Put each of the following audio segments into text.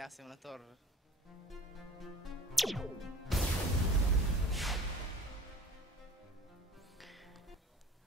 e asemănător.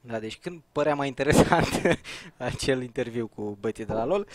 Da, deci când părea mai interesant acel interviu cu băieții de la LOL,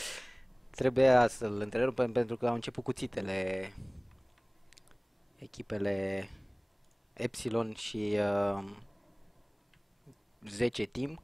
trebuia să-l întrerupem pentru că au început cuțitele echipele Epsilon și uh, 10 team.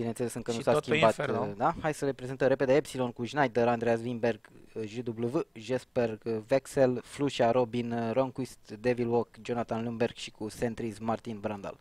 Bineînțeles încă Și nu s-a tot pe schimbat, Inferno. uh, da? Hai să le prezentăm repede Epsilon cu Schneider, Andreas Wimberg, uh, JW, Jesper uh, Vexel, Flusha, Robin uh, Ronquist, Devil Walk, Jonathan Lundberg și cu Sentries Martin Brandal.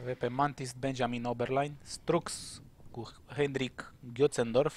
Avem pe Mantis Benjamin Oberlein, Strux cu Hendrik Götzendorf,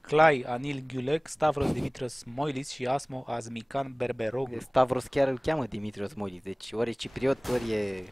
Clay Anil Gulek, Stavros Dimitrios Moilis și Asmo Azmican Berberoglu. Stavros chiar îl cheamă Dimitrios Molis, deci ori e cipriot, ori e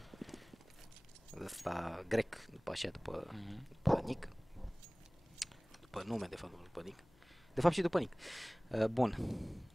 ăsta grec, după așa, după, Mhm. După Nick. După nume, de fapt, nu după Nick. De fapt și după Nick. Uh, bun.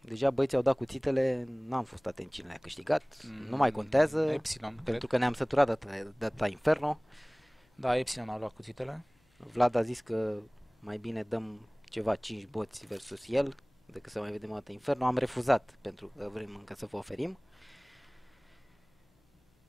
Deja băieții au dat cuțitele, n-am fost atent cine le-a câștigat, nu mai Mm, contează, Epsilon, cred. pentru că ne-am săturat de data, de data Inferno. Da, Epsilon a luat cuțitele. Vlad a zis că mai bine dăm ceva 5 boți versus el decât să mai vedem o dată Inferno. Am refuzat pentru că vrem încă să vă oferim.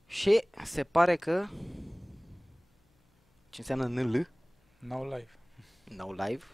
Și se pare că ce înseamnă NL, No live. no live,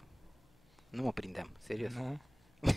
nu mă prindeam, serios. Nu?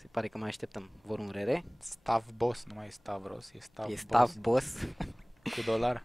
Se pare că mai așteptăm. Vor un RR, Stav Boss, nu mai e Stavros, e Stav e Boss staff boss. cu dolar.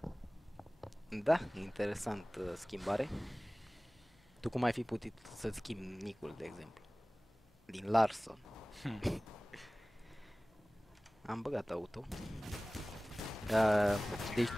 Da, interesant uh, schimbare. Tu cum ai fi putut să-ți schimbi nicul, de exemplu? Din Larson. Hmm. Am băgat auto. Uh, deci...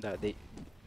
Da, de,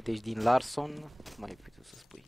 deci din Larson, cum ai putut să spui?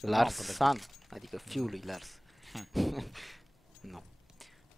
N-am Larsan, adică fiul lui Lars. Hmm. nu.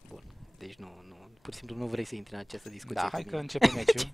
Bun. Deci nu, nu, pur și simplu nu vrei să intri în această discuție. Da, cu hai că mine. începe meciul.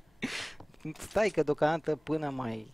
Stai că deocamdată până mai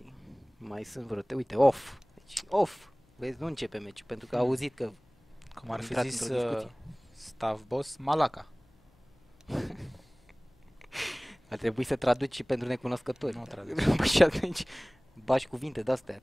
mai sunt vreo, te uite, off. Deci off. Vezi, nu începe meciul, pentru că a Hmm. auzit că Cum ar Am fi intrat zis într-o uh, discuție. Stav Boss, Malaca. ar trebui să traduci și pentru necunoscători. Nu traduc. Păi și atunci bași cuvinte de-astea.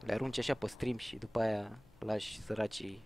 Le arunci așa pe stream și după aia lași săracii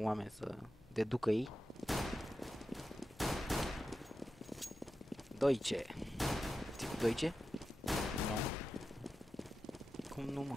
oameni să deducă ei. Doice. Ții cu Doice? Nu. Cum nu, mă?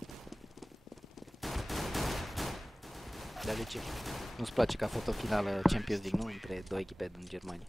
Dar de ce? Nu-ți place ca fotofinală Champions League, nu? Între două echipe din Germania.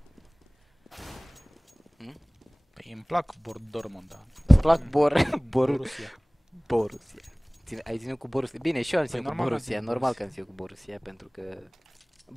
Păi îmi plac Bor Dortmund, da. Îți plac Bor... Bor... Borussia. Borussia. Ține, ai ținut cu Borussia. Bine, și eu am Păi ținut cu normal că am Borussia. ținut cu Normal că Borussia. am ținut cu Borussia, pentru că...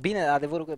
Bine, adevărul că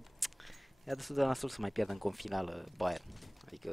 e destul de nasol să mai pierdă încă în finală Bayern. Adică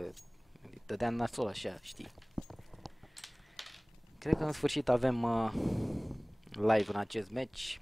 îi dădea nasol așa, știi. Cred că în sfârșit avem uh, live în acest match.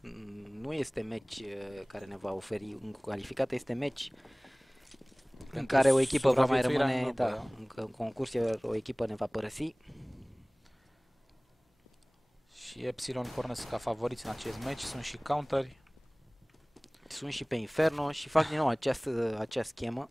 Mm, Nu este match uh, care ne va oferi un calificat, este match în Pentru care o echipă va mai supraviețuirea rămâne, în da, grupă, încă în concurs, iar o echipă ne va părăsi. Și Epsilon pornesc ca favoriți în acest match. Sunt și counteri. Sunt și pe Inferno și fac din nou această, acea schemă.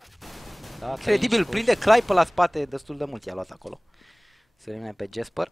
Da, Credibil, trei prinde Clay pe la spate destul de mult i-a luat acolo. Să elimine pe Jasper.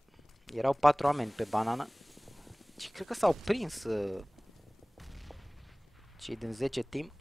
Erau patru oameni pe banană. Și cred că s-au prins uh, cei din 10 team.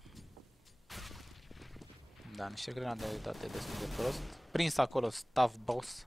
Da, niște grenade date destul de prost. Prins acolo Stav Boss.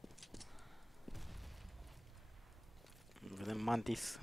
Vedem Mantis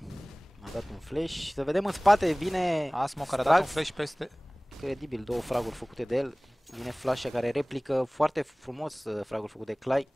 a dat un flash. Să vedem în spate vine Asmo care a dat un Strax. flash peste... Incredibil, două fraguri făcute de el. Vine flash care replică foarte frumos uh, fragul făcut de Clay.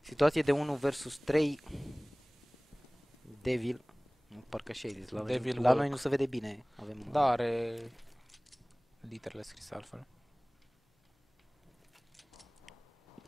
Situație de 1 versus 3. Devil. Nu, Parcă așa ai zis. La, Devil noi, la Walk. noi nu se vede bine. Avem, uh, Da, are literele scrise altfel.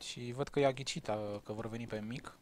Și văd că i-a ghicit uh, că vor veni pe mic.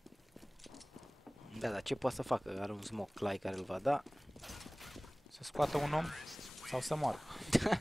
Da, dar ce poate să facă? Are un smoke Clay care îl va da. Să scoată un om sau să moară.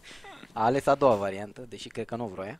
A ales a doua variantă, deși cred că nu vroia.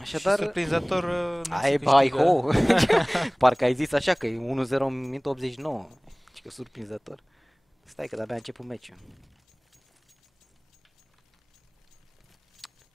Așadar, și surprinzător uh, nu ai se bai câștigă. ho! Parcă ai zis așa că e 1-0 în minutul 89. Și că surprinzător. Stai că de-abia a început meciul.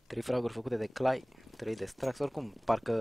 Trei fraguri făcute de Clay, trei de Strax. Oricum, parcă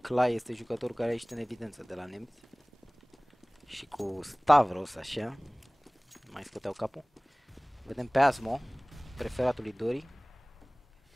Clay este jucătorul care a ieșit în evidență de la nemți. și cu Stavros, așa. Nu Mai scoteau capul. Vedem pe Asmo, preferatul lui Dori.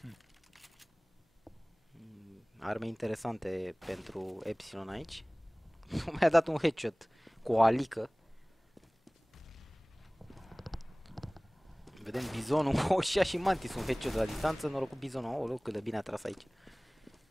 Mm, Arme interesante pentru Epsilon aici. Mi-a dat un headshot cu o alică. Vedem bizonul, o și și mantis un headshot de la distanță, noroc cu bizonul, oh, cât de bine a tras aici.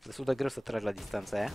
Destul de greu să tragi la distanța aia,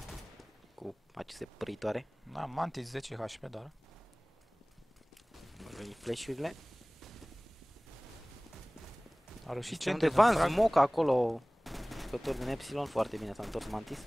cu aceste prăitoare. Da, Mantis 10 HP doar. Vor veni flash-urile. A reușit Și centru undeva de în frag. smoke acolo, jucător din Epsilon, foarte bine s-a întors Mantis.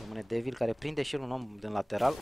Rămâne Devil care prinde și el un om din lateral.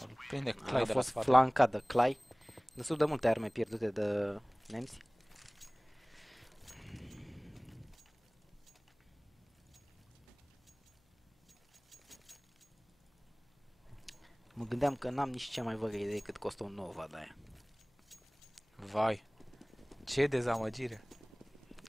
Îl Prinde A Clay de la fost spate. flancat de Clay. Destul de multe arme pierdute de nemți. Mă gândeam că n-am nici cea mai văgă idee cât costă un Nova de aia. Vai. Ce dezamăgire.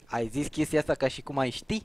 Ai zis chestia asta ca și cum ai ști?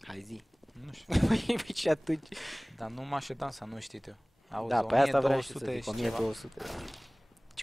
Hai zi. Nu știu. Păi și atunci. Dar nu mă așteptam să nu știi tu. Auzi, da, pe asta vreau și să 1200 zic, și ceva. 1200. da.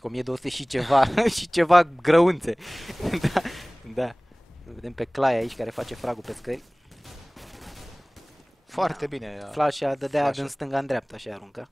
Și cu 1200 și ceva, și ceva grăunțe. da, da. Vedem pe Clay aici care face fragul pe scări. Foarte bine. a- Flash-a dădea Flash-ul. din stânga în dreapta și arunca.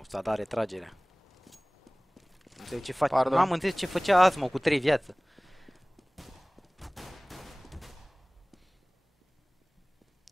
O să da retragerea. Nu înțeleg ce face. Pardon. N-am înțeles ce făcea Asmo cu 3 viață.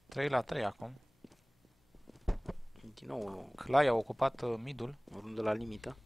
Trei la 3 acum. Din nou, Clay a ocupat uh, midul. o rundă la limită.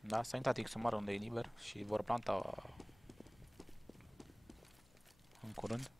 Da, s-a intrat Xumar unde e liber și vor planta în curând.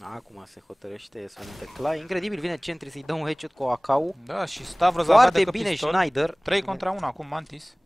Acum se hotărăște să vină pe Clay. Incredibil, vine Centri să-i dă un headshot cu AKU. Da, și Stavros a luat Foarte de bine pistol. Schneider. 3 contra 1 acum Mantis.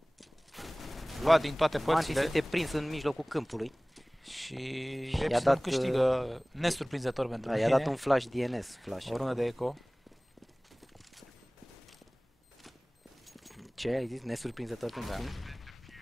Luat din toate Mantis părțile este prins în mijlocul câmpului. Și i-a Epsilon dat, câștigă nesurprinzător pentru Da, mine. i-a dat un flash DNS. Flash. o rundă de eco. Ce ai zis? Nesurprinzător pentru Da. tine?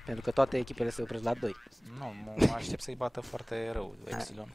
Pentru că toate echipele se opresc la 2. Nu, mă mă aștept să-i bată foarte rău Epsilon.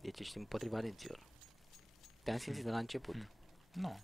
Deci ești împotriva renților. Te-am simțit de la început. Mm. Nu.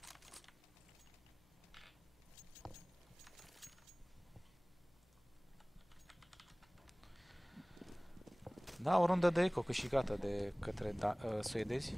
Da, o rundă de eco câștigată de către da, uh, suedezi.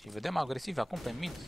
Și vedem agresiv acum pe mid.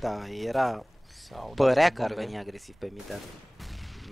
Da, era... Sau Părea că ar veni agresiv pe mid, dar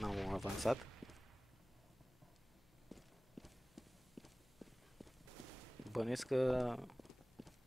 n-au avansat. Bănuiesc că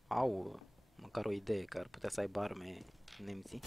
au măcar o idee că ar putea să aibă arme nemții.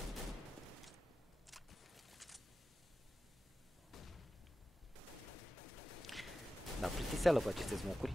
Da, plictiseală cu aceste smocuri.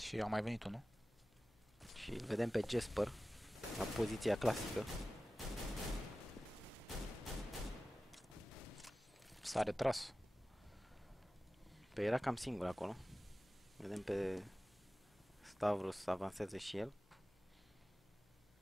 Și a mai venit unul. Și îl vedem pe Jasper la poziția clasică. S-a retras. Pe era cam singur acolo. Vedem pe Stavros să avanseze și el.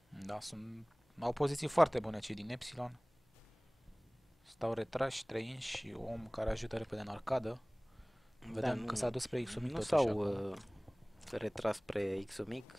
Da, sunt... Au poziții foarte bune cei din Epsilon. Stau retrași, trăini și om care ajută repede în arcadă. Vedem că s-a dus spre Xumic Da, Nu totuși s-au acum. uh, retras spre Xumic.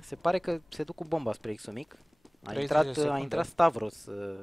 Se pare că se duc cu bomba spre Xumic. A 30 de intrat, a secunde. intrat Stavros uh,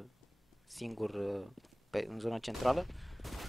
singur uh, pe, în zona centrală.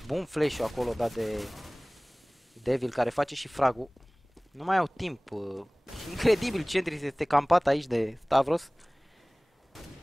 Bun flash acolo dat de Devil care face și fragul. Nu mai au timp. Uh, incredibil Centris este campat aici de Stavros.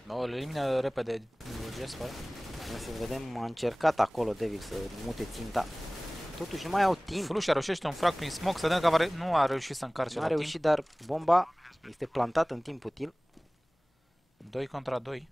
No, îl elimină repede lui Jasper. Să vedem, a încercat acolo Devil să mute ținta. Totuși nu mai au timp. Flușa reușește un frag prin smoke, să vedem că va re- nu a reușit să încarce Nu a la reușit, dar bomba este plantată în timp util. timp. 2 contra 2.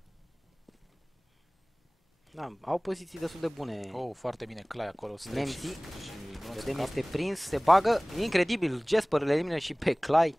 Da, au poziții destul de bune. Oh, foarte bine, Clay acolo. Slash Nemții. Și Nuț în Vedem, cap. este prins, se bagă. Incredibil, Jasper le elimină și pe Clay.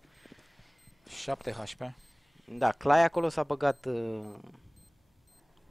7 HP. Da, Clay acolo s-a băgat uh,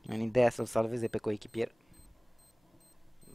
în ideea să-l salveze pe coechipier.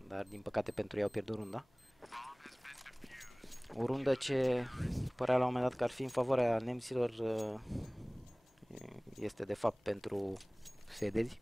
Dar din păcate pentru ei au pierdut runda. O rundă ce părea la un moment dat că ar fi în favoarea nemților uh, este de fapt pentru suedezi,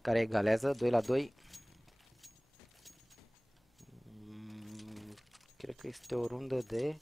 care egalează 2 la 2. Mm, Cred că este o rundă de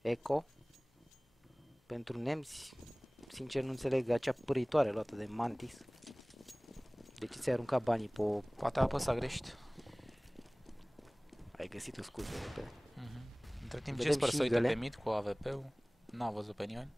eco pentru nemți. Sincer nu înțeleg acea pâritoare luată de Mantis. De ce ți-ai aruncat banii pe o... Poate a apăsat greșit. Ai găsit o scuză repede. Mhm. Între timp Vedem Jesper și să uite găle. pe mid cu AVP-ul. N-a văzut pe nimeni.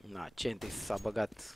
Na, Centis s-a băgat.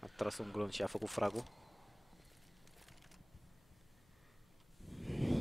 A tras un glonț și a făcut fragul.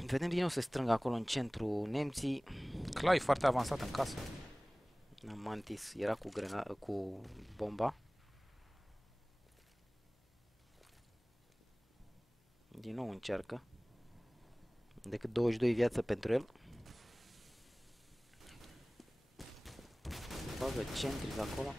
Vedem din nou se strâng acolo în centru nemții. Clay foarte avansat în casă. Na, Mantis era cu, grena cu bomba. Din nou încearcă. Decât 22 viață pentru el. Bagă centris acolo.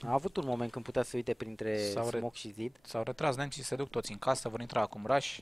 A avut un moment când putea să uite printre S-au re- smoke și zid. S-au retras nemții, se duc toți în casă, vor intra acum rush.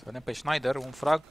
Să vedem pe Schneider, un frag.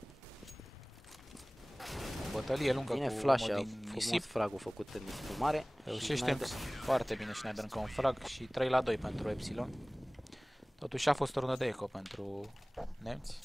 O bătălie lungă Vine cu flash omul din frumos nisip. fragul făcut în nisipul mare. și Reușește Schneider- foarte bine Schneider încă un frag și 3 la 2 pentru Epsilon. Totuși a fost o rundă de eco pentru nemți.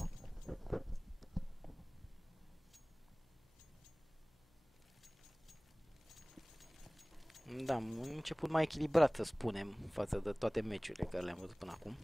Da, un început mai echilibrat, să spunem, față de toate meciurile care le-am văzut până acum.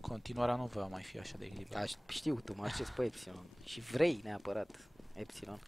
Continuarea nu va mai fi așa de echilibrat. Aș, știu, tu marchezi pe Epsilon și vrei neapărat Epsilon.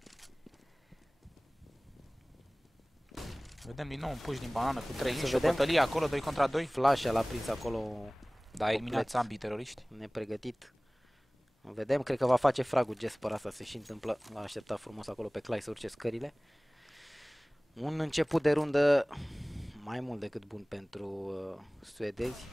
Vedem din nou un push din banană cu 3 Să și o vedem. bătălie acolo, 2 contra 2. Flash l-a prins acolo Da, a eliminat complet. ambii teroriști. nepregătit. Vedem, cred că va face fragul Jesper asta se și întâmplă. L-a așteptat frumos acolo pe Clay să urce scările. Un început de rundă mai mult decât bun pentru uh, suedezi.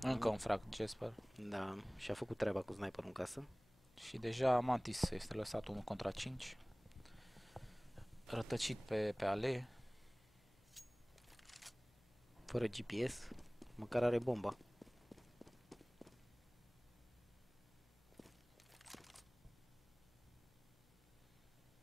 Încă un frag Jesper. Da, și-a făcut treaba cu sniperul în casă. Și deja Mantis este lăsat 1 contra 5. Rătăcit pe, pe ale. Fără GPS, măcar are bomba.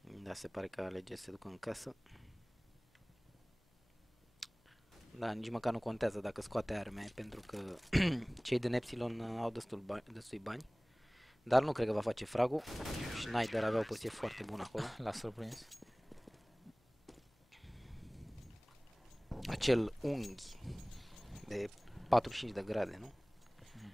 Da, se pare că alege să se ducă în casă. Da, nici măcar nu contează dacă scoate arme, pentru că cei din Epsilon uh, au destul bani, destui bani. Dar nu cred că va face fragul. Schneider avea o poziție foarte bună acolo. L-a surprins. Acel unghi de 45 de grade, nu?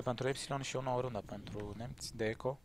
4-2 pentru Epsilon și o nouă rundă pentru nemți de eco.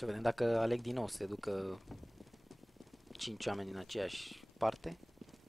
Să vedem dacă aleg din nou să se ducă 5 oameni din aceeași parte.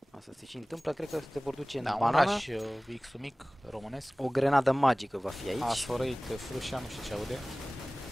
Asta se și întâmplă, cred că se vor duce în Da, un banană. rush uh, x mic românesc. O grenadă magică va fi aici. A sfărăit uh, Frușa, nu știu ce aude.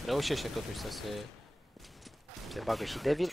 Reușește totuși să se... Se bagă și Devil.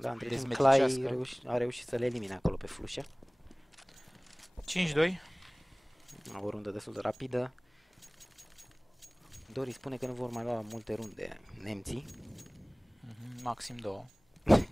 Da, între timp Dezmeticească. Clay reuși, a reușit să le elimine acolo pe Flușa. 5-2. O rundă destul de rapidă. Dori spune că nu vor mai lua multe runde nemții. Mhm, Maxim 2.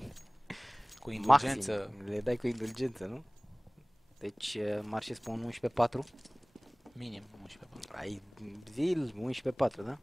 Cu indulgență. Maxim. Le dai cu indulgență, nu? Deci uh, marșezi pe un 11-4. Minim 11 4. Ai zil 11-4, da?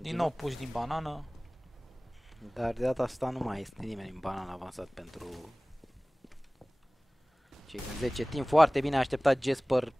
Din nou puși din banană. Dar de data asta nu mai este nimeni în banan avansat pentru cei din 10 timp. Foarte bine a așteptat Jesper.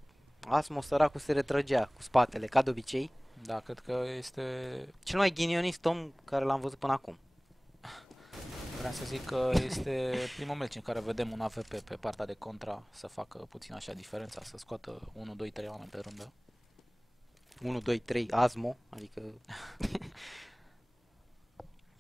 Asmo săracul se retrăgea cu spatele, ca de obicei. Da, cred că este... Cel mai ghinionist om care l-am văzut până acum. Vreau să zic că este primul meci în care vedem un AVP pe partea de contra să facă puțin așa diferența, să scoată 1, 2, 3 oameni pe rundă. 1, 2, 3, Asmo, adică...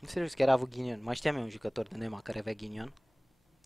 în serios, chiar a avut ghinion. Mai știam eu un jucător de Nema care avea ghinion.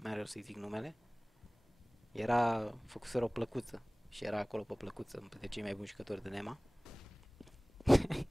Mai rău să-i zic numele. Era, făcuseră o plăcuță. Și era acolo pe plăcuță, între cei mai buni jucători de Nema.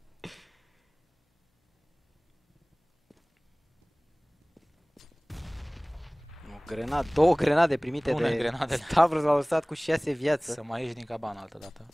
o grenadă, două grenade primite Bune de grenadele. Stavros l-au lăsat cu 6 viață. Să mai ieși din cabană altă dată.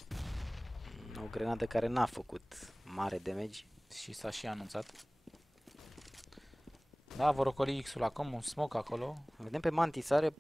O grenadă care n-a făcut mare damage. Și s-a și anunțat. Da, vor ocoli X-ul acum, un smoke acolo. Vedem pe Mantis, are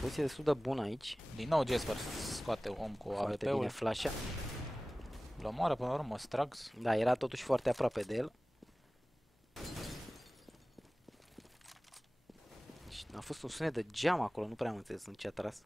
poziție destul de bună aici. Din nou Jasper scoate om cu Foarte bine AWP-ul. flasha. Îl omoară până la urmă, Strags. Da, era totuși foarte aproape de el. Și a fost un sunet de geam acolo, nu prea am înțeles în ce a tras.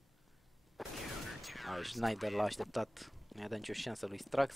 A, Schneider l-a așteptat, nu i-a dat nicio șansă lui Strax.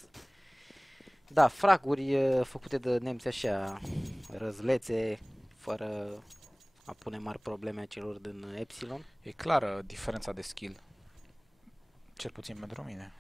Da, fraguri eh, făcute de nemți așa, răzlețe, fără a pune mari probleme celor din Epsilon. E clară diferența de skill. Cel puțin pentru mine.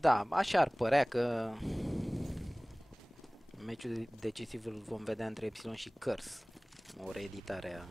Da, așa ar părea că meciul decisiv îl vom vedea între Epsilon și Curse. O reeditare a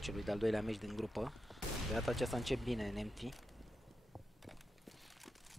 celui de-al doilea meci din grupă. De data aceasta încep bine în MT.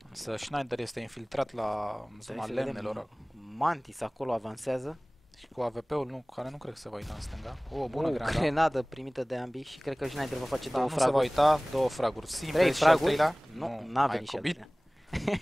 Însă Schneider este infiltrat la zona Să vedem, lemnelor Mantis acolo avansează. Și cu AVP-ul nu, care nu cred că se va uita în stânga. O, bună o granada. grenadă primită de ambii și cred că Schneider va face Da, două nu se va fraguri. uita, două fraguri simple Trei și al fraguri? treilea. Nu, n-a mai venit și al cubit. treilea.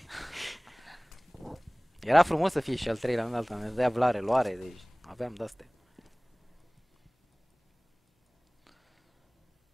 Era frumos să fie și al treilea în alta, ne dea vlare, luare, deci aveam de-astea.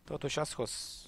Totuși a scos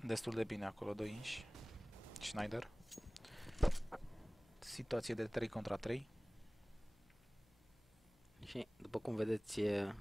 destul de bine acolo, 2 inși. Schneider. Situație de 3 contra 3. Și, după cum vedeți, e,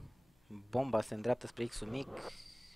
bomba se îndreaptă spre X-ul mic.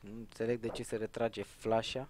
Nu înțeleg de ce se retrage flasha.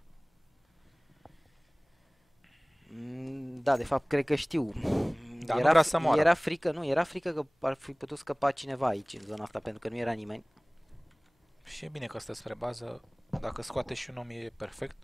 Mm, Da, de fapt, cred că știu. Da, nu vrea fri- să moară. Era frică, nu, era frică că ar fi putut scăpa cineva aici, în zona asta, pentru că nu era nimeni. Și e bine că stă spre bază. Dacă scoate și un om e perfect.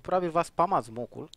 Probabil va spama smocul,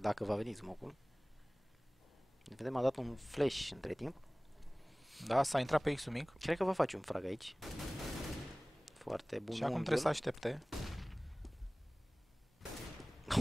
dacă va veni smocul. Vedem, a dat un flash între timp. Da, s-a intrat pe X-ul mic. Cred că va face un frag aici. Foarte bun și acum unghiul. trebuie să aștepte.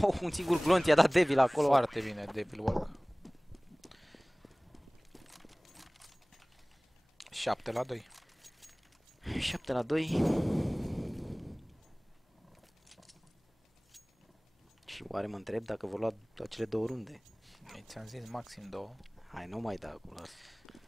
Oh, un singur glonț i-a dat Devil acolo. Foarte bine, Devil Walk. 7 la 2. 7 la 2. Și oare mă întreb dacă vor lua acele două runde? Ei, Ți-am zis maxim 2. Hai, nu mai da acum.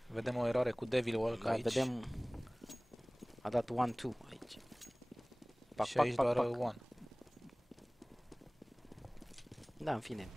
Las. Vedem o eroare cu Devil Walk Da, aici. vedem. A dat 1-2 aici. Pac, și pac, aici pac, doar pac. one. Da, în fine.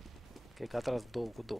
Cred că a tras 2 cu 2.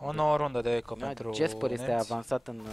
O nouă rundă de eco Da, pentru Jasper este nemți. avansat în... uh,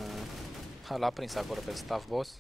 Ha, L-a prins acolo pe staff boss.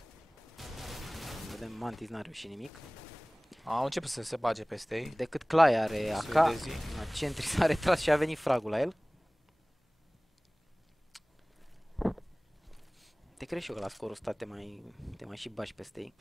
Vedem, Mantis n-a reușit nimic. Au început să se bage peste ei. Decât Clay are AK. Suedezii. La centri s-a retras și a venit fragul la el. Te crezi și eu că la scorul ăsta te mai, te mai și bași peste ei.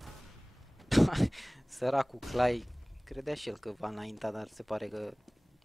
Săracul Clay credea și el că va înainta, dar se pare că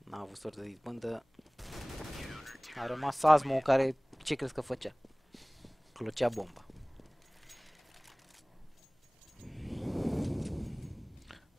n-a avut sort de izbândă. A rămas Asmo care ce crezi că făcea? Clocea bomba.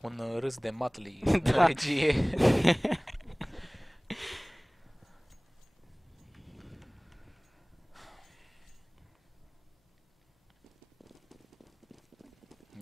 Un uh, râs de Matley Da. în regie.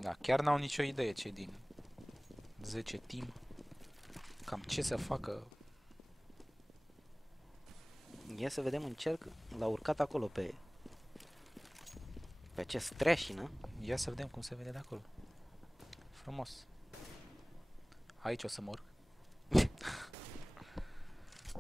Da, chiar n-au nicio idee cei din 10 team. Cam ce să facă. Ia să vedem încerc. L-a urcat acolo pe pe acest treașină. Ia să vedem cum se vede de acolo. Frumos. Aici o să mor.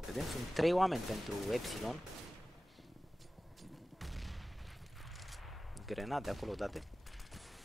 Vedem, sunt trei oameni pentru Epsilon. Grenade acolo date.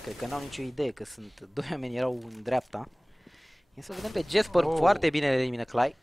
Cred că n-au nicio idee că sunt doi oameni erau în dreapta. Ia să vedem pe Jasper, Oh. foarte bine le elimină Clay.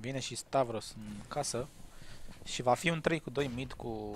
Vine și Stavros în casă. Și va fi un 3 cu 2 mid cu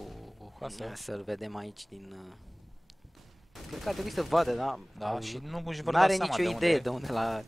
casă. Ia să-l vedem aici din... uh, Cred că ar trebui să vadă, da? Da, și nu își vor N-are da seama nicio de idee unde de unde l-a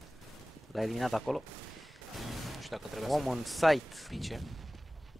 l-a eliminat acolo. Nu știu dacă trebuie Om să în site. pice.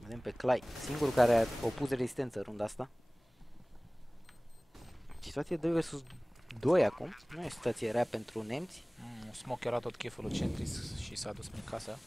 Vedem pe Clay, singurul care a opus rezistență runda asta. Situație 2 vs 2 acum. Nu e o situație rea pentru nemți. Mm, Smoke era tot cheful lui Centris și s-a dus prin casă.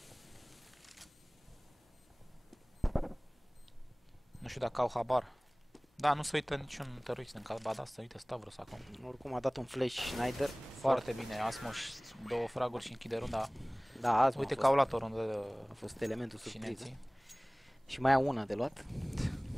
Nu știu dacă au habar Da, nu se uită niciun terorist în calba da, se uită Stavros acum. Oricum a dat un flash Schneider. Foarte bine, Asmoș, două fraguri și închide runda. Da, azi Uite a că fost, au luat o rundă de a fost elementul surpriză. Șineții. Și mai au una de luat.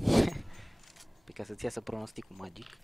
Pe ca să-ți iasă pronosticul magic.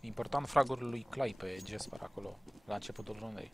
Important fragul lui Clay pe Jesper acolo, la începutul rundei.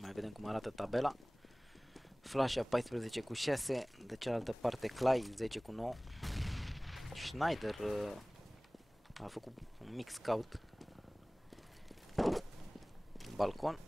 Mai vedem cum arată tabela. Flasha 14 cu 6, de cealaltă parte Clay 10 cu 9. Schneider uh, a făcut un mic scout în balcon.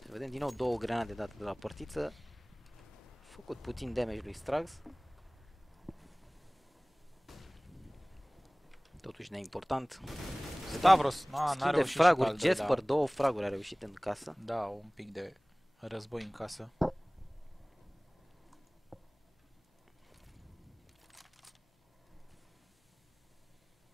Să vedem din nou două grenade date de la portiță. A făcut puțin damage lui Strags. Totuși neimportant. Stavros, na, Schimb n-a de reușit și fraguri, pe al doilea. Jesper, două fraguri a reușit în casă. Da, un pic de război în casă.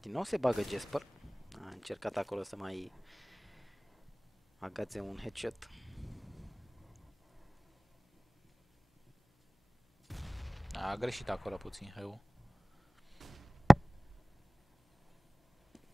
Din nou se bagă Jesper. A încercat acolo să mai agațe un headshot. A greșit acolo puțin, heu.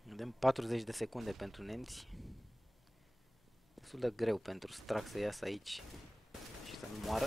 Vedem 40 de secunde pentru nemți. Destul de greu pentru Strax să iasă aici și să nu moară.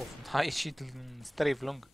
Of, a ieșit în strafe lung.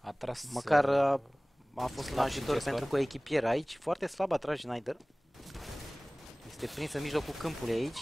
A tras... Măcar uh, a, a fost un slab și ajutor Jesper. pentru coechipier aici. Foarte slab a tras Schneider. Este prins în mijlocul câmpului aici.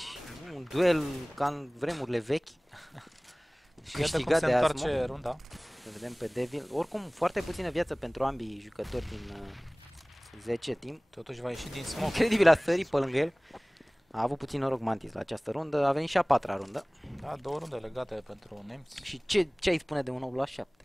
Un duel ca în vremurile vechi. și iată cum câștigat se de întoarce Asmo. runda. Să vedem pe Devil. Oricum, foarte puțină viață pentru ambii jucători din uh, 10 timp. Totuși va ieși din smoke. Incredibil, a sărit pe lângă el. A avut puțin noroc Mantis la această rundă. A venit și a patra rundă. Da, două runde legate pentru nemți. Și ce, ce ai spune de un 8 la 7?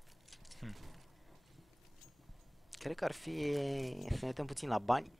Hmm. Cred că ar fi să ne uităm puțin la bani.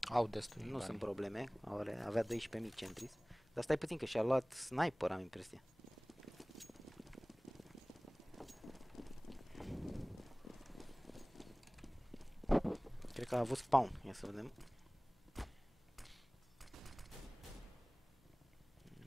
Au destui Nu bani. sunt probleme. Are, avea 12.000 centris. Dar stai puțin că și-a luat sniper, am impresia. Cred că a avut spawn. Ia să vedem.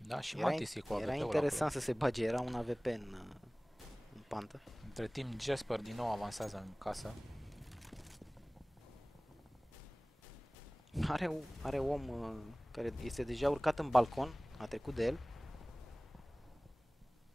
Da, și Era, Matis e cu era AWP-ul interesant să se bage, era un AVP în, uh, în pantă. acolo. Între timp, Jasper din nou avansează în casă. Are, u- are om uh, care este deja urcat în balcon, a trecut de el.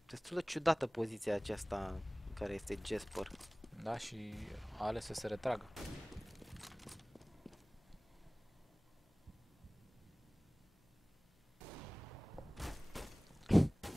Destul de ciudată poziția aceasta în care este Jesper. Da, și a ales să se retragă.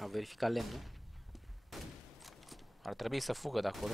A verificat lemnul. Ar trebui să fugă de acolo.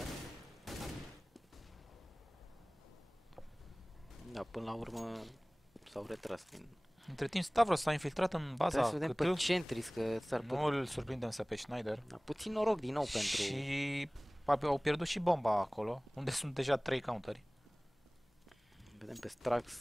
Da, până la urmă s-au retras din... Între timp, Stavros s-a infiltrat în Trebuie baza să vedem pe cât Centris că s-ar Nu putea... îl surprinde însă pe Schneider. Da, puțin noroc din nou pentru... Și a- au pierdut și bomba acolo, unde sunt deja 3 counteri. Vedem pe Strax.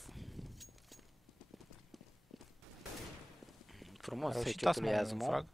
Frumos Au reușit headshot-ul lui Asmo un Asmo. frag.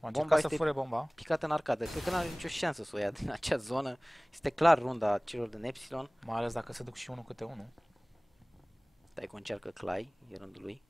A Bomba încercat să este- fure bomba. Picat în arcadă. Cred că n-are nicio șansă să o ia din acea zonă. Este clar runda celor din Epsilon. Mai ales dacă se duc și unul câte unul. Stai că o încearcă Clay, e rândul lui.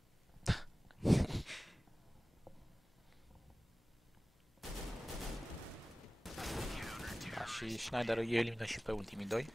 Da, și Schneider îi elimină și pe ultimii doi.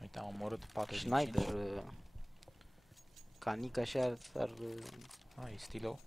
Uite, au omorât 4 Schneider, uh, Canic așa ar... uh, Ah, e stilo.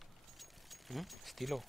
Hmm? Stilo.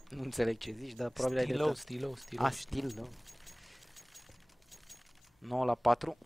Nu înțeleg ce zici, dar probabil ai Stilo, dreptate. stilo, stilo. A, stil, da. 9 la 4.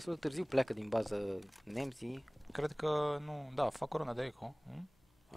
Destul de târziu pleacă din bază nemții. Cred că nu, da, fac corona de eco. Hmm?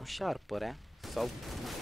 Așa ar părea. Sau,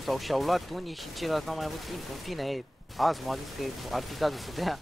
sau și-au luat unii și ceilalți n-au mai avut timp. În fine, Asmo a zis că ar fi cazul să dea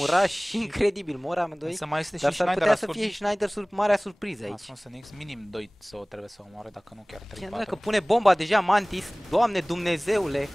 un rush incredibil. Mor amândoi. Însă mai este Dar și s-ar Schneider putea să ascult- fie Schneider sur marea surpriză aici. Ascuns în X, minim 2 să o trebuie să omoare, dacă nu chiar 3 Chiar 4 dacă pune bomba deja Mantis, Doamne Dumnezeule!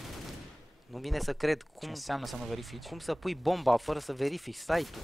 Nu vine să cred Ce cum, înseamnă să nu verifici? cum să pui bomba fără să verifici site-ul.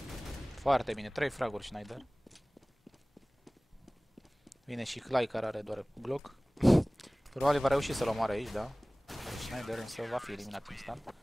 Foarte bine, 3 fraguri Schneider. Vine și Clay care are doar Glock. Probabil va reuși să-l omoare aici, da? Schneider însă va fi eliminat instant.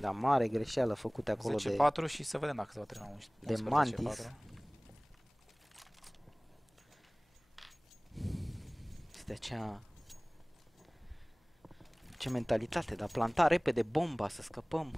Da, mare greșeală făcută acolo de... 10-4 și să vedem dacă se va termina 11 de 11-4. Mantis. Este acea... Ce mentalitate, dar planta repede bomba să scăpăm.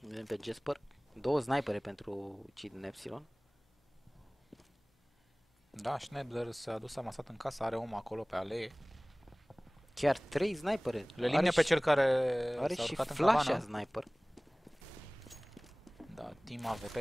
Vedem pe Jesper. Două snipere pentru Cid în Epsilon. Da, Schneider s-a dus amasat în casă, are om acolo pe alee. Chiar trei snipere. Le linie pe și, cel care are s-a și urcat în flash cabană. sniper. Da, Team AVP.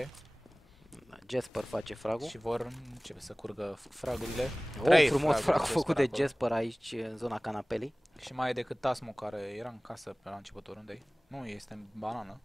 Da, Jesper face fragul. Și vor începe să curgă f- fragurile. Oh, Trei frumos fraguri frag de făcut de acolo. Jesper aici în zona canapelei. Și mai e decât Tasmo care era în casă pe la începutul rundei. Nu, este în banană.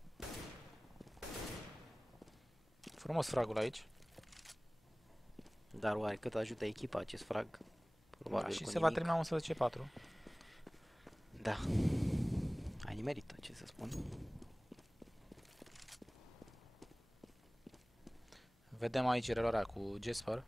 Frumos fragul aici. Dar oare cât ajută echipa acest frag? Da, Probabil și cu se va nimic. termina 11-4. Da. Ai nimerit ce să spun. Vedem aici reluarea cu Jesper.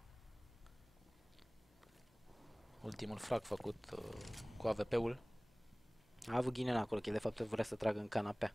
Ultimul frag făcut uh, cu AVP-ul. A avut ghinen acolo, că el de fapt vrea să tragă în canapea.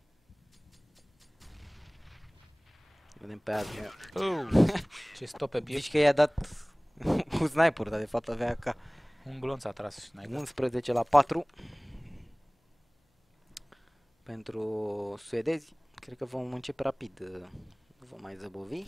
Vedem pe azi. Uh, ce stop pe piept. Zici că i-a dat cu sniper, dar de fapt avea ca Un glonț a tras Schneider. 11 la 4 pentru suedezi. Cred că vom începe rapid. uh, Vom mai zăbovi.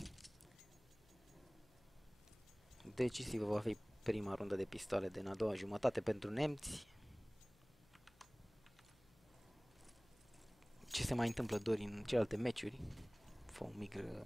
Decisivă va fi prima rundă de pistoale din a doua jumătate pentru nemți. Ce se mai întâmplă, Dori, în celelalte meciuri? Fă un mic, re-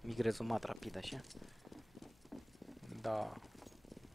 mic rezumat rapid, așa. Da.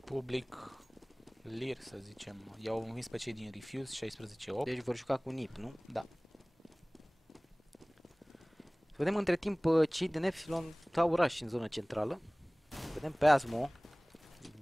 Public Lir, să zicem. I-au învins pe cei din Refuse 16-8. Deci vor juca cu NIP, nu? Da. Vedem între timp uh, cei din Epsilon dau oraș în zona centrală. Vedem pe Asmo.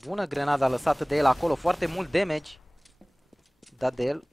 Bună grenada lăsată de el acolo, foarte mult damage. Dat de el.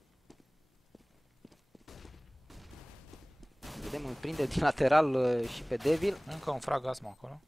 Vedem, îl prinde din lateral uh, și pe Devil. Încă un frag Asmo acolo.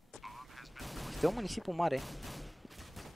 Este un municipul mare.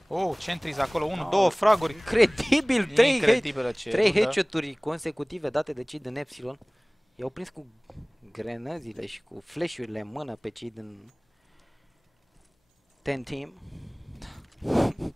Oh, centriz acolo, 1, Ah. 2 fraguri. Incredibil! 3 head, Incredibilă ce trei rundă. headshot-uri consecutive date de cei din Epsilon. I-au prins cu grenăzile și cu flash-urile în mână pe cei din Ten Team.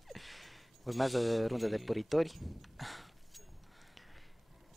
Urmează runda de Și- păritori.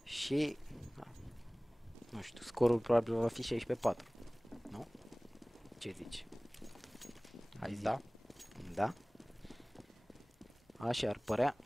Și da, nu știu, scorul probabil va fi 16-4. Nu? Ce zici? Hai zi. Da. Da. Așa ar părea.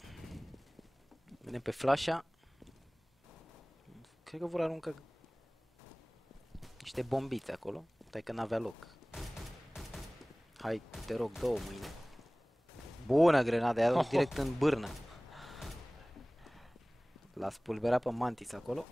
Vedem pe flasha. Cred că vor arunca niște bombițe acolo. Stai că n-avea loc. Hai, te rog, două mâine. Bună grenada, i-a dat direct în bârnă. L-a spulberat pe Mantis acolo.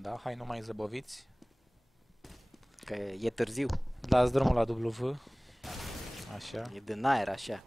Da, hai nu mai zăboviți. Că e târziu. Dați drumul la W. Așa. E din aer așa.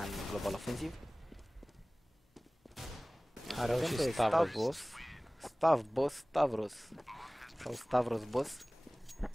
În Global Offensive. A reușit Vedem pe Stavros. Stavros. Stav boss, Stavros. Sau Stavros boss. Ia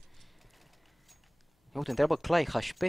uite, întreabă Clay HP.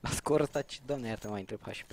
La scorul ăsta, ce, doamne iartă mai întreb HP.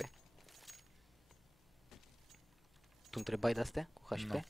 Tu întrebai de-astea cu HP? Nu.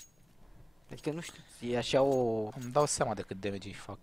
Adică nu știu, e așa o... Îmi dau seama de cât damage îi fac.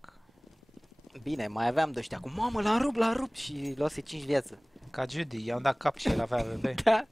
Bine, mai aveam de ăștia cu mamă, l-a rupt, l-a rupt și luase 5 viață. Ca Judy, i-am dat cap și el avea AVP. Da.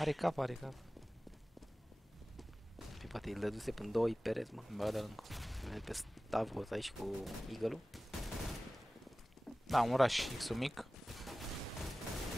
Are cap, are cap. Păi poate îl dăduse până două perez, mă. Bă, dă încă. Vedem Pe Stavros aici cu Eagle-ul. Da, un rush x mic.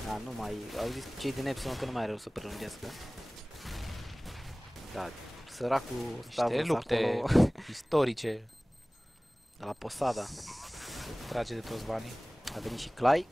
Da, nu mai... Au zis cei din Epsilon că nu mai are rău să prelungească. Da, săracul Stavros Niște lupte acolo istorice. de la Posada. Trage de toți banii. A venit și Clay.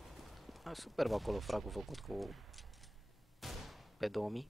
A, superb acolo fragul făcut cu... Pe 2000.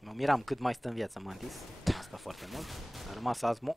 Mă miram cât mai stă în viață Mantis. Asta foarte mult. A rămas Asmo.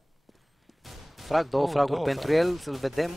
Frag, două Oh, fraguri două pentru fraguri. el, să-l vedem.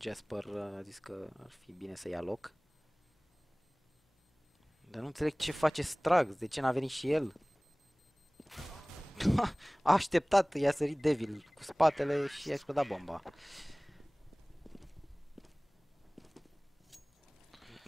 Jasper uh, a zis că ar fi bine să ia loc. Dar nu înțeleg ce face Strax, de ce n-a venit și el? a așteptat, i-a sărit Devil cu spatele și i-a explodat bomba.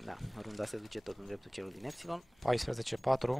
Da, runda se duce tot în dreptul celor din Epsilon.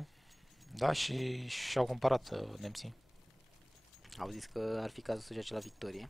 14-4. Da, și și-au comparat uh, nemții. Au zis că ar fi cazul să joace la victorie.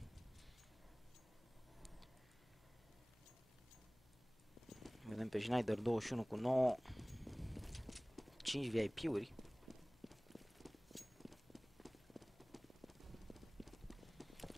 Vedem pe Schneider 21 cu 9 5 VIP-uri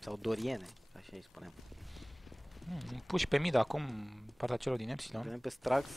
Sau Doriene, așa îi spunem Hmm, puși pe mid acum partea celor din Epsilon. Vedem pe Strax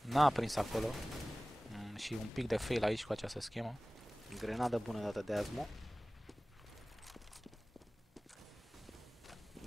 N-a prins acolo. Mm, și un pic de fail aici cu această schemă. Grenadă bună dată de Asmo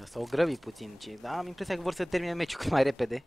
S-au grăbit puțin, ci, da, am impresia că vor să termine meciul cât mai repede.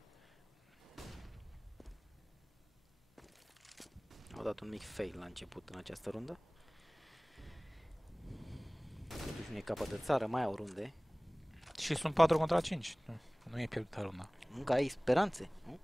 Dat un mic fail la început în această rundă. Totuși nu e capăt de țară, mai au runde. Și sunt 4 contra 5. Nu, nu e pierdută runda. Încă ai speranțe, nu?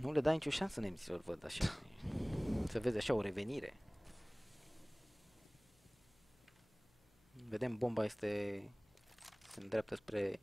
Nu le dai nicio șansă nemților, văd așa. Să vezi așa o revenire. Vedem bomba este se îndreaptă spre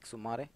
X-ul mare.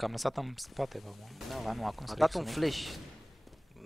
Cam lăsat în spate, bă, mă. Da, Ba nu, acum a spre dat X-ul un mic. flash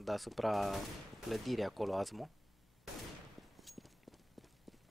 deasupra clădirii acolo Asmo.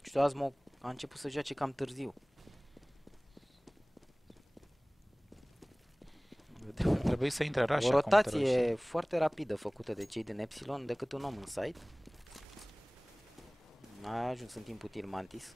Și Asmo a început să joace cam târziu. Vedem Trebuie să intre Rush o acum, rotație foarte rapidă făcută de cei din Epsilon decât un om în site. A ajuns în timp util Mantis.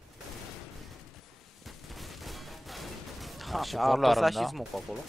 Ha, și a vor lua apăsat runda. și smoke acolo.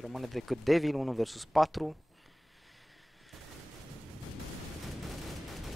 Rămâne decât Devil 1 vs 4.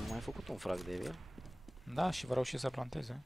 A mai făcut un frag Devil. Da, și va reuși să planteze.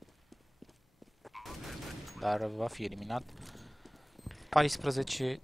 Dar va fi eliminat. 14-5.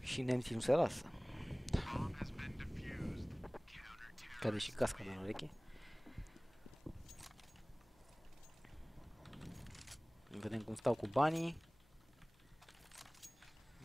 Și nemții nu se lasă. Cade și casca din ureche. Vedem cum stau cu banii.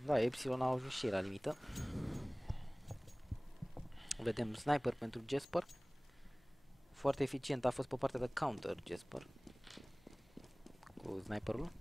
Da, Epsilon a ajuns și ei la limită. Vedem sniper pentru Jasper. Foarte eficient a fost pe partea de counter Jasper. Cu sniperul.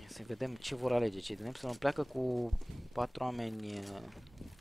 Ia să vedem ce vor alege cei din Epsilon. Pleacă cu patru oameni, eh,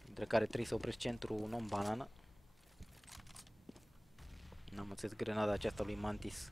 dintre care trei să opresc centru, un om banană. N-am înțeles grenada aceasta lui Mantis.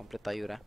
Complet aiurea.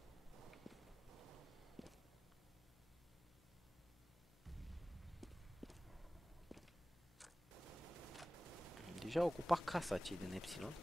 Deja au ocupat casa cei din Epsilon.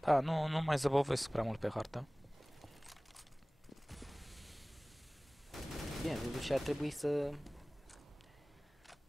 Da, nu, nu mai zăbovesc prea mult pe hartă. Bine, totuși ar trebui să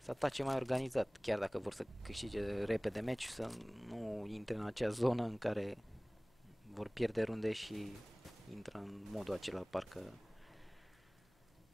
să atace mai organizat, chiar dacă vor să câștige repede meci, să nu intre în acea zonă în care vor pierde runde și intră în modul acela, parcă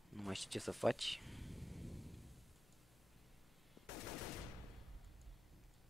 nu mai știi ce să faci.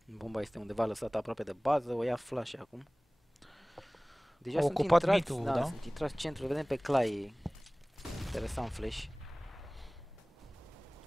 Bomba este undeva lăsată aproape de bază, o ia flash acum. Deja Au sunt ocupat intrați, mid-ul, da, da? sunt intrați centru, vedem pe Clay. Interesant flash.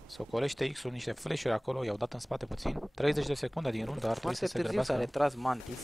Se ocolește X-ul niște flash-uri acolo, i-au dat în spate puțin. 30 de secunde din rundă, ar trebui Foarte să se târziu s-a grăbească. retras Mantis.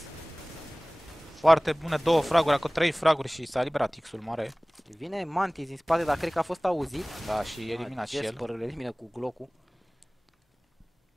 Foarte bune, două fraguri, acolo trei fraguri și s-a eliberat X-ul mare. Vine Mantis din spate, dar cred că a fost auzit. Da, și eliminat și el. Jasper îl elimină cu Glock-ul.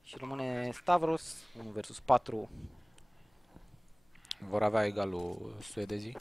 Și rămâne Stavros, 1 vs 4. Vor avea egalul suedezii.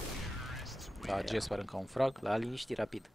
Da, Ia. Jesper încă un frag. La liniști rapid.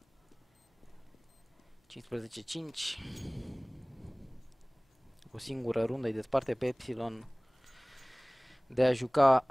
15-5. O singură rundă îi desparte pe Epsilon de a juca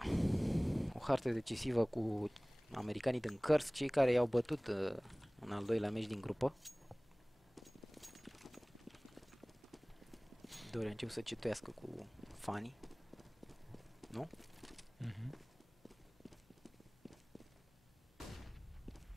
o hartă decisivă cu americanii din Cărs, cei care i-au bătut uh, în al doilea meci din grupă. Dori a început să cetuiască cu fanii. Mhm.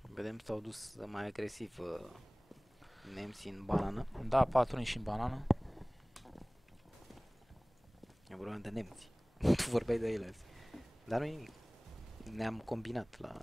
Vedem s-au dus mai agresiv uh, nemții în banană. Da, patru și în banană. E vorba de nemți. tu vorbeai de ele azi. Dar nu nimic. Ne-am combinat la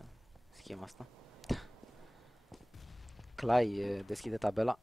schema asta. Clay eh, deschide tabela.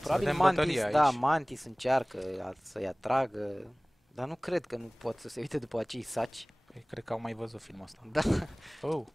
Probabil vedem Mantis, bătălia da, aici. Mantis încearcă a- să-i atragă, dar nu cred că nu pot să se uite după acei saci. Păi, cred că au mai văzut filmul ăsta. Da, Oh,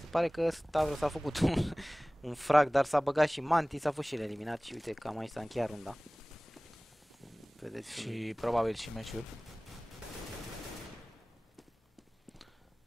se pare că Stavros a făcut un, un frag, dar s-a băgat și Mantis, a fost și el eliminat și uite cam aici s-a încheiat runda. Vedeți și... și probabil și meciul.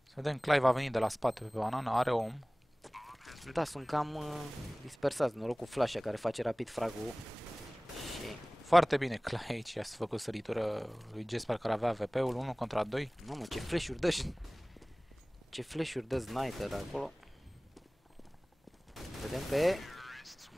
Să vedem, Clive a venit de la spate pe banană, are om. Da, sunt cam uh, dispersați, noroc cu flasha care face rapid fragul și... Foarte bine, Clive aici a făcut săritură lui Jesper care avea VP-ul, 1 contra 2. Mamă, ce flash-uri dă și... Ce flash-uri dă Sniper acolo. Vedem pe...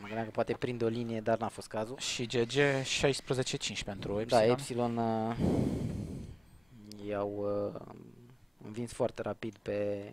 Mă gândeam că poate prinde o linie, dar n-a fost cazul. Și GG 16-5 pentru Epsilon. Da, Epsilon uh, i-au uh, învins foarte rapid pe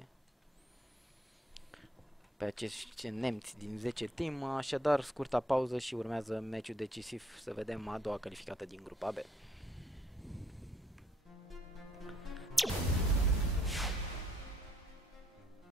pe acești nemți din 10 team, așadar scurta pauză și urmează meciul decisiv să vedem a doua calificată din grupa B.